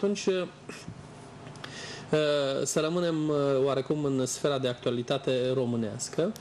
atunci uh, să rămânem uh, oarecum în sfera de actualitate românească.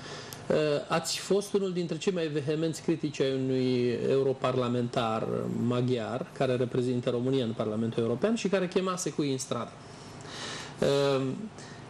Uh, ați fost unul dintre cei mai vehemenți critici ai unui europarlamentar maghiar care reprezintă România în Parlamentul European și care chemase cu în stradă.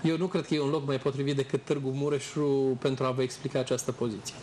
Eu nu cred că e un loc mai potrivit decât Târgu Mureșu pentru a vă explica această poziție.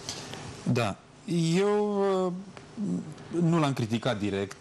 Da. Eu nu l-am criticat direct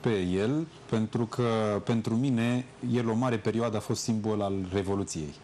pe el, pentru că pentru mine el o mare perioadă a fost simbol al Revoluției.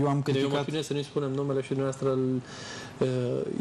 Eu am criticat... Eu mă să nu-i spunem numele și dumneavoastră îl uh,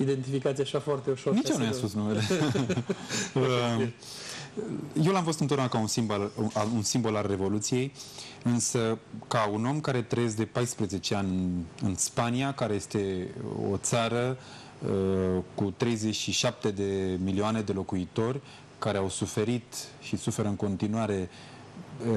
identificați așa foarte ușor. Nici eu nu i-am spus numele. Uh, eu l-am văzut întotdeauna ca un simbol, un simbol al Revoluției, însă ca un om care trăiesc de 14 ani în Spania, care este o țară uh, cu 37 de milioane de locuitori, care au suferit și suferă în continuare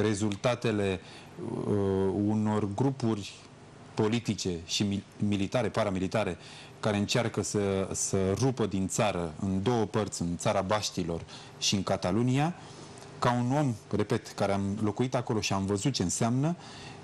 rezultatele uh, unor grupuri politice și militare, paramilitare, care încearcă să, să rupă din țară în două părți, în țara Baștilor și în Catalunia, ca un om, repet, care am locuit acolo și am văzut ce înseamnă,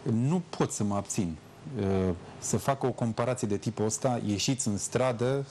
nu pot să mă abțin uh, să fac o comparație de tipul ăsta, ieșiți în stradă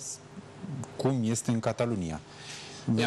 cum este în Catalunia.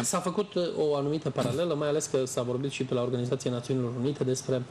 S-a făcut uh, o anumită paralelă, mai ales că s-a vorbit și pe la Organizația Națiunilor Unite despre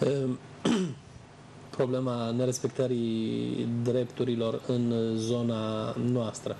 uh, problema nerespectării drepturilor în zona noastră.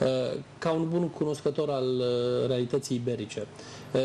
Uh, ca un bun cunoscător al uh, realității iberice, uh,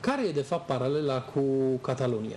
care e de fapt paralela cu Catalunia?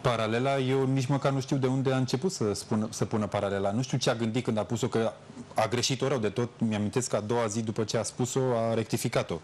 Paralela, eu nici măcar nu știu de unde a început să, spună, să pună paralela. Nu știu ce a gândit când a pus-o, că a greșit-o rău de tot. Mi-amintesc că a doua zi după ce a spus-o, a rectificat-o.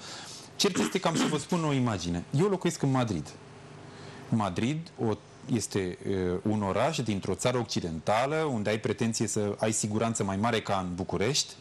Cert este că am să vă spun o imagine. Eu locuiesc în Madrid. Madrid o, este uh, un oraș dintr-o țară occidentală unde ai pretenție să ai siguranță mai mare ca în București.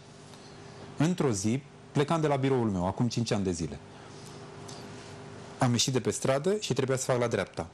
Într-o zi, plecam de la biroul meu, acum 5 ani de zile. Am ieșit de pe stradă și trebuia să fac la dreapta.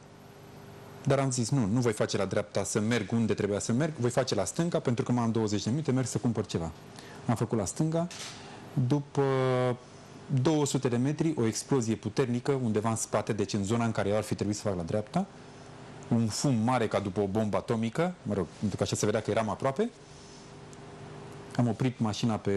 Dar am zis, nu, nu voi face la dreapta să merg unde trebuia să merg, voi face la stânga, pentru că mai am 20 de minute, merg să cumpăr ceva. Am făcut la stânga, după 200 de metri, o explozie puternică undeva în spate, deci în zona în care eu ar fi trebuit să fac la dreapta, un fum mare ca după o bombă atomică, mă rog, pentru că așa se vedea că eram aproape, am oprit mașina pe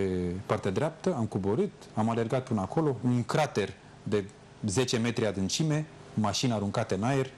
partea dreaptă, am coborât, am alergat până acolo, un crater de 10 metri adâncime, mașina aruncată în aer,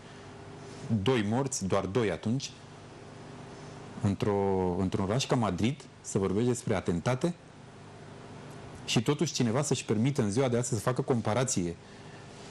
doi morți, doar doi atunci, într-o, într-un oraș ca Madrid, să vorbești despre atentate și totuși cineva să-și permită în ziua de astăzi să facă comparație.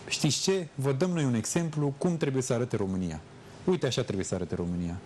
Știți ce? Vă dăm noi un exemplu cum trebuie să arate România. Uite, așa trebuie să arate România.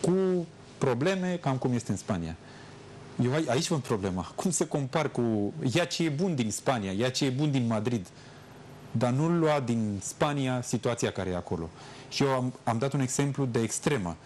Cu probleme, cam cum este în Spania. Eu aici văd problema. Cum se compar cu... Ia ce e bun din Spania, ia ce e bun din Madrid, dar nu lua din Spania situația care e acolo. Și eu am, am dat un exemplu de extremă.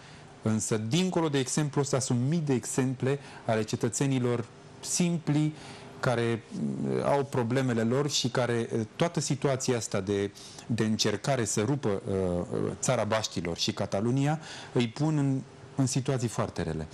Însă, dincolo de exemplu ăsta, sunt mii de exemple ale cetățenilor simpli care mm, au problemele lor și care toată situația asta de, de încercare să rupă uh, țara Baștilor și Catalunia îi pun în, în situații foarte rele.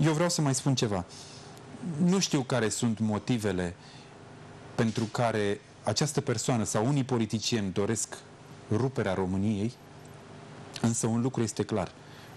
Eu vreau să mai spun ceva. Nu știu care sunt motivele pentru care această persoană sau unii politicieni doresc ruperea României, însă un lucru este clar.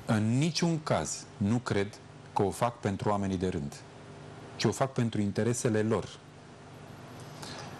În niciun caz nu cred că o fac pentru oamenii de rând, ci o fac pentru interesele lor.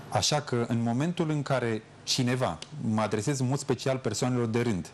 Așa că în momentul în care cineva, mă adresez în mod special persoanelor de rând,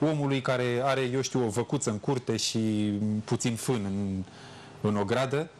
omului care are, eu știu, o văcuță în curte și puțin fân în, în o gradă,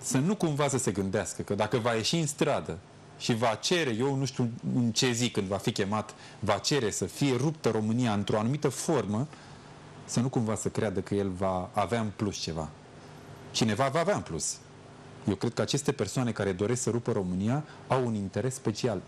să nu cumva să se gândească că dacă va ieși în stradă și va cere, eu nu știu în ce zi când va fi chemat, va cere să fie ruptă România într-o anumită formă, să nu cumva să creadă că el va avea în plus ceva. Cineva va avea în plus. Eu cred că aceste persoane care doresc să rupă România au un interes special.